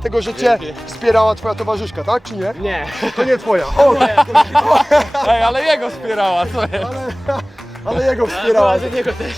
dlatego że cię wspierała twoja towarzyszka, tak czy nie? Nie. To nie twoja. O, Ej, ale jego wspierała, co jest? ale, ale jego wspierała. do niego też.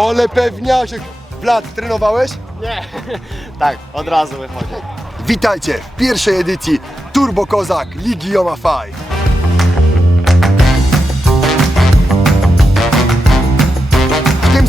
Ole pewniaczek. Vlad, trenowałeś? Nie. Tak, od razu wychodzi. Witajcie w pierwszej edycji Turbo Kozak Ligi Yoma 5.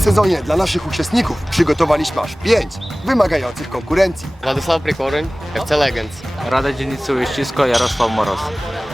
sezonie dla naszych uczestników przygotowaliśmy aż 5 wymagających konkurencji. Władysław Prikoryń, FC Legends. Rada Dzielnicy Ujeścisko, Jarosław Moros.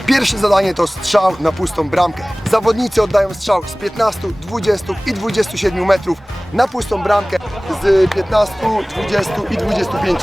Pierwsze zadanie to strzał na pustą bramkę. Zawodnicy oddają strzał z 15, 20 i 27 metrów na pustą bramkę. Z 15, 20 i 25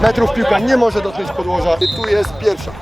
metrów piłka nie może dotknąć podłoża. Tu jest pierwsza.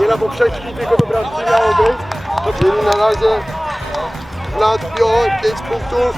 Nie na poprzeczki, tylko do bramki miało być. Czyli na razie Vlad Pior 5 punktów,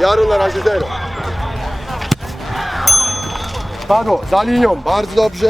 Jaro na razie 0. Padło, za linią, bardzo dobrze.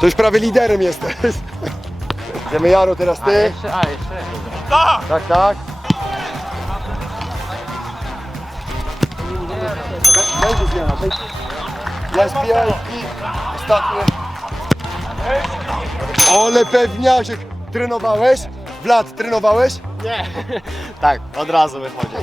To już prawie liderem jesteś. Idziemy Jaro, teraz ty. Jeszcze, a, jeszcze. Tak, tak. Będzie zmiana. będzie. Jest piękny. Ostatnie. Ole pewniaczek. Trenowałeś? Vlad, trenowałeś? Nie. Tak, od razu wychodzi.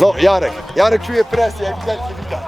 No, Jarek. Jarek czuje presję, ewidentnie widać.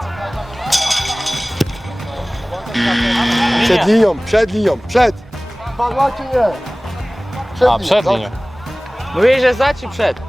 Przed linią, przed linią, przed. Padła czy nie? Przed A, przed linią. Mówię, że za czy przed?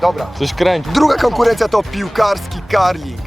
Dobra. Coś kręci. Druga konkurencja to piłkarski karling.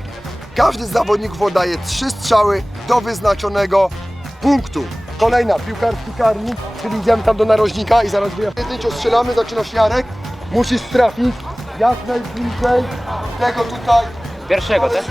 Każdy z zawodników oddaje trzy strzały do wyznaczonego punktu. Kolejna, piłkarski karling, czyli idziemy tam do narożnika i zaraz wyjaśnię. Pojedynczo strzelamy, zaczynasz Jarek. Musisz trafić jak najbliżej tego tutaj Pierwszego, tak?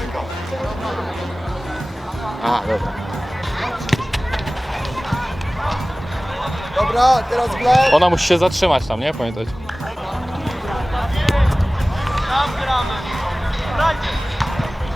Aha, dobra. Dobra, teraz Vlad. Ona musi się zatrzymać tam, nie? Pamiętać.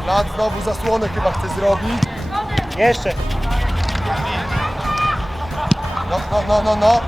Vlad znowu zasłonę chyba chce zrobić. Jeszcze. No, no, no, no, no.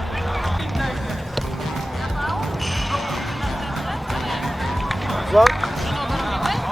Co?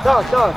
Tak, tak.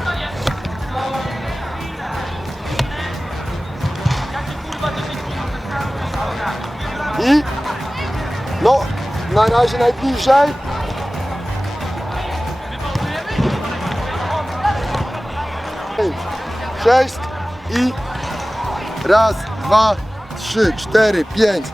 I? No, na razie najbliżej. Sześć i Raz, dwa, trzy, cztery, pięć,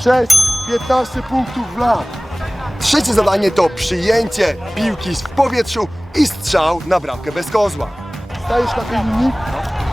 sześć, piętnaście punktów w lat. Trzecie zadanie to przyjęcie piłki w powietrzu i strzał na bramkę bez kozła. Stajesz na tej linii,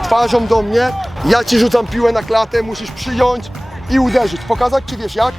twarzą do mnie, ja ci rzucam piłę na klatę, musisz przyjąć i uderzyć. Pokazać czy wiesz jak?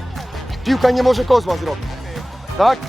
Piłka nie może kozła zrobić. Tak?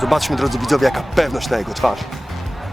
Zobaczmy drodzy widzowie jaka pewność na jego twarzy.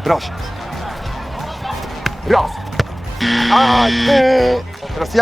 Proszę. Raz. A, ty. Teraz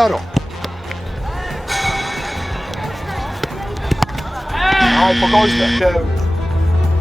Aj, pokoźne.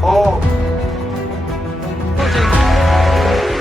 O,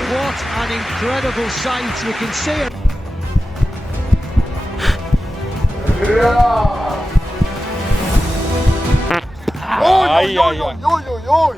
What an incredible sight. We can see it. oj, Aj, oj, aj, oj, aj. oj, oj, oj.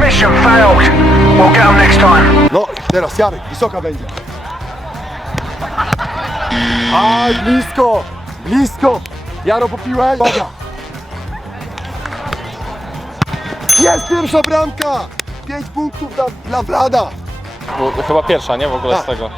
Mission failed. We'll get them next time. No, teraz Jarek, wysoka będzie. Aj, blisko, blisko. Jaro po piłę. Dobra. Jest pierwsza bramka. Pięć punktów dla, dla. Bo, chyba pierwsza, nie? W ogóle Tak. z tego.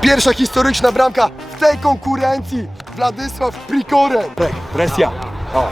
Pierwsza historyczna bramka w tej konkurencji. Władysław Prikoren. Tak, presja. O.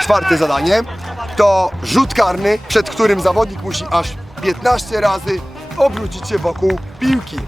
Czwarte zadanie to rzut karny, przed którym zawodnik musi aż 15 razy obrócić się wokół piłki.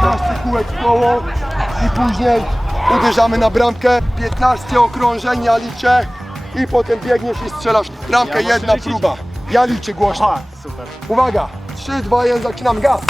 15 kółek w koło i później uderzamy na bramkę. 15 okrążeń, ja liczę i potem biegniesz i strzelasz. Bramkę jedna próba. Ja liczę głośno. Super. Uwaga! 3, 2, 1, zaczynam gaz!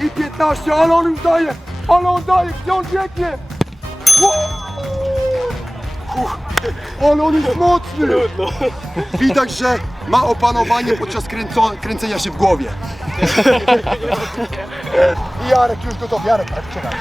I 15, ale on już daje! Ale on daje! Gdzie on biegnie? Uff, Ale on jest mocny! Widać, że ma opanowanie podczas kręco, kręcenia się w głowie. I Jarek już gotowy. Jarek, tak czekaj.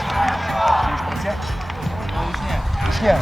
Już nie,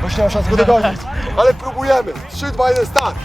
bo już nie mam szans go dogonić. Ale próbujemy. 3, 2, 1, start.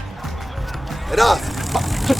Raz. dwa, trzy.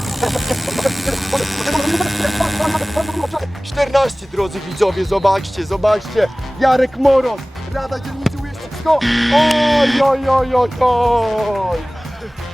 14 drodzy widzowie, zobaczcie, zobaczcie. Jarek Moron, Rada Dzielnicy Ujeszczycko. Oj, oj, oj, oj, oj.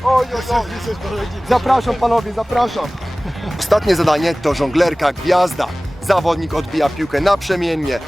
Oj, oj, oj. Zapraszam panowie, zapraszam. Ostatnie zadanie to żonglerka gwiazda. Zawodnik odbija piłkę naprzemiennie.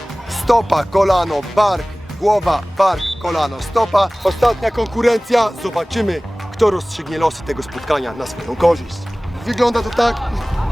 Stopa, kolano, bark, głowa, bark, kolano, stopa. Ostatnia konkurencja. Zobaczymy, kto rozstrzygnie losy tego spotkania na swoją korzyść. Wygląda to tak.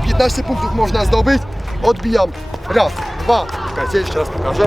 15 punktów można zdobyć. Odbijam. Raz, dwa. Czekajcie, jeszcze raz pokażę.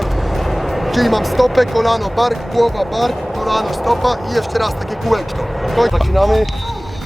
Czyli mam stopę, kolano, bark, głowa, bark, kolano, stopa i jeszcze raz takie kółeczko. Koń- Zaczynamy.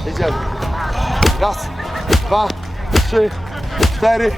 Jedziemy. Raz, dwa, trzy, cztery.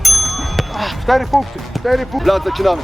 Cztery punkty. Cztery punkty. Lat zaczynamy.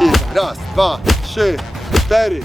I raz, dwa, trzy, cztery,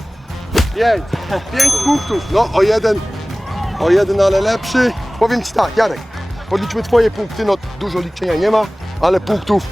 pięć. Pięć punktów. No o jeden, o jeden, ale lepszy. Powiem Ci tak, Jarek, podliczmy Twoje punkty. No dużo liczenia nie ma, ale punktów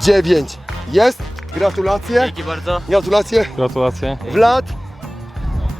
dziewięć jest. Gratulacje. Dzięki bardzo. Gratulacje. Gratulacje. Wlad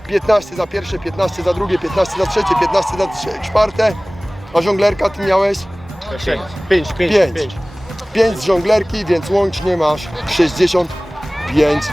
15 za pierwsze, 15 za drugie, 15 za trzecie, 15 za trze- czwarte. A żonglerka ty miałeś 5, 5, 5. 5. 5 z żonglerki, więc łącznie masz 65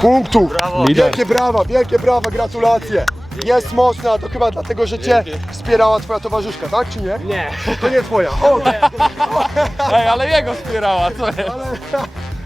punktów. Lider. Wielkie brawa, wielkie brawa, gratulacje. Jest mocna, to chyba dlatego, że cię wspierała twoja towarzyszka, tak czy nie? Nie. To nie twoja. O, Ej, ale jego wspierała, co jest? ale,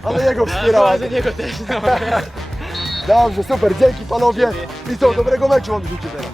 ale jego wspierała. niego też. Dobrze, super, dzięki panowie. I co, dobrego meczu wam życzę teraz.